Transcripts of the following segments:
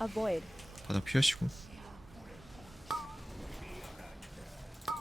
Avoid. 바닥 피하시고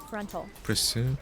Frontal. 프레스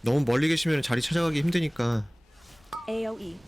너무 멀리 계시면 자리 찾아가기 힘드니까 AoE.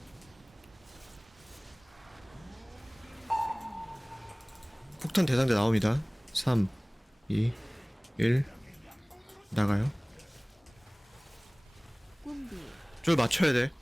폭탄 대상자 나옵니다 3 2 1 나가요 꿈비. 쫄 맞춰야 돼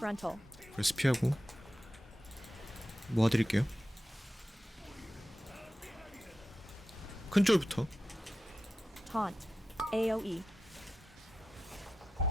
Frontal. 프레스 피하고 모아드릴게요 큰 쫄부터 Taunt. AoE.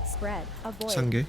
Spread. Avoid. 상계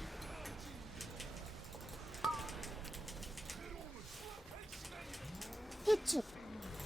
희축,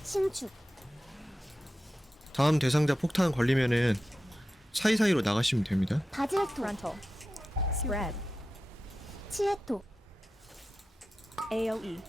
신축, 다음 대상자 폭탄 걸리면은 사이사이로 나가시면 됩니다 바질토, Frontal. Spread. 치에토, AoE.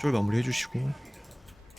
쫄 마무리 해주시고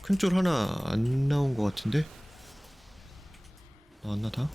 큰 쫄 하나 안 나온 것 같은데 나왔나 다?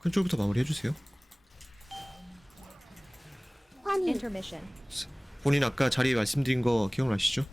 큰 쫄부터 마무리 해주세요 환희, Intermission. 본인 아까 자리 말씀드린 거 기억나시죠?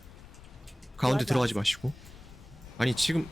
가운데 맞아. 들어가지 마시고 아니 지금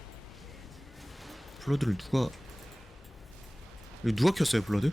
블러드를 누가 이거 누가 켰어요 블러드?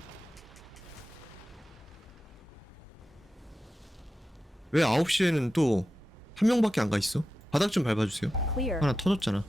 왜 9시에는 또 한 명밖에 안 가 있어? 바닥 좀 밟아주세요 Clear. 하나 터졌잖아.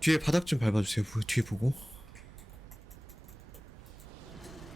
뒤에 바닥 좀 밟아주세요. 보- 뒤에 보고.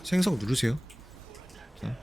생석 누르세요. 자.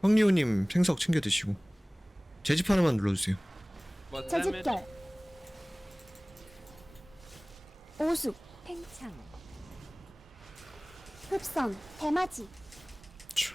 황리호님 생석 챙겨 드시고. 제집 하나만 눌러주세요. 재집결, 오숙, 팽창. 흡선, 대마지, 촤.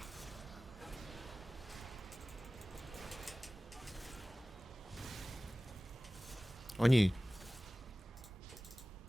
아니,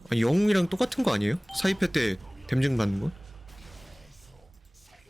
아니 영웅이랑 똑같은 거 아니에요? 사이패 때 댐증 받는 거?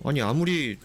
아니 아무리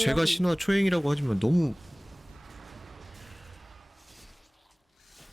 제가. 신화 초행이라고 하지만 너무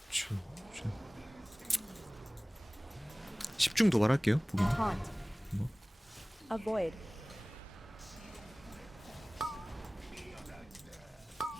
참, 참. 10중 도발할게요 보기는 Taunt. Avoid.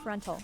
Frontal.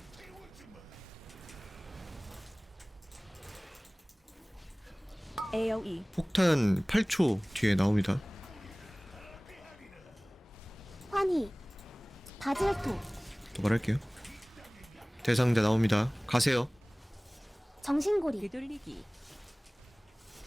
AoE. 폭탄 8초 뒤에 나옵니다 환희, 바질토, 도발할게요 대상자 나옵니다 가세요 정신고리, 되돌리기.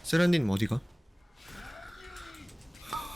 세라님 어디가?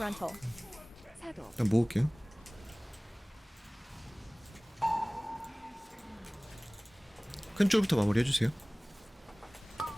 사도. 일단 모을게요 큰 쪽부터 마무리 해 주세요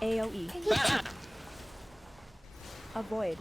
AoE. Avoid.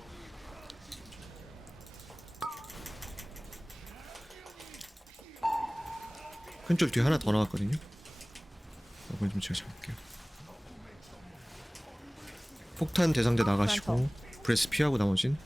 큰쪽 뒤에 하나 더 나왔거든요 이건 좀 제가 잡을게요 폭탄 대상자 나가시고 브레스 피하고 나머진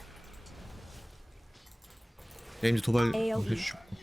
네임즈 도발 AOE. 해주셨고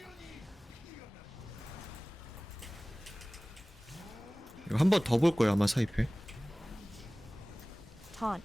이거 한 번 더 볼 거예요 아마 Taunt.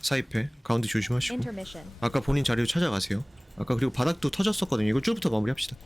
사입회 가운데 조심하시고 Intermission. 아까 본인 자리로 찾아가세요. 아까 그리고 바닥도 터졌었거든요. 이거 쫄부터 마무리합시다.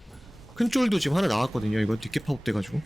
큰 쫄도 지금 하나 나왔거든요. 이거 늦게 파업돼가지고.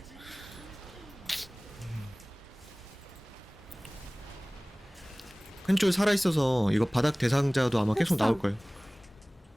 큰쫄 살아 있어서 이거 바닥 대상자도 아마 계속 나올 거예요.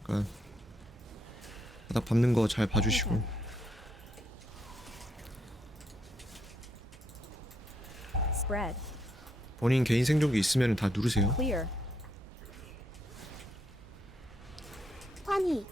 그러니까 바닥 밟는 거 잘 봐주시고. 본인 개인 생존기 있으면 다 누르세요. 환희,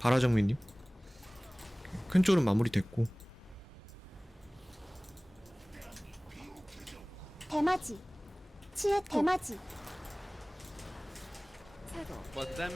바라정민님. 큰 쫄은 마무리됐고. 대마지, 치에 대마지, 사도.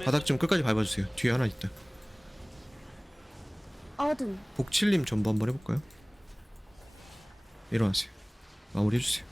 바닥 좀 끝까지 밟아주세요. 뒤에 하나 있다. 어둠, 복칠님 전부 한번 해볼까요? 일어나세요. 마무리 해주세요.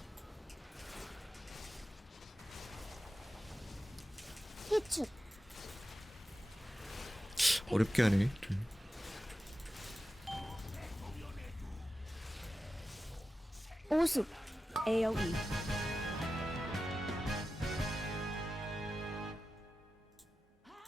희축, 어렵게 하네. 둘. 오숙 AOE.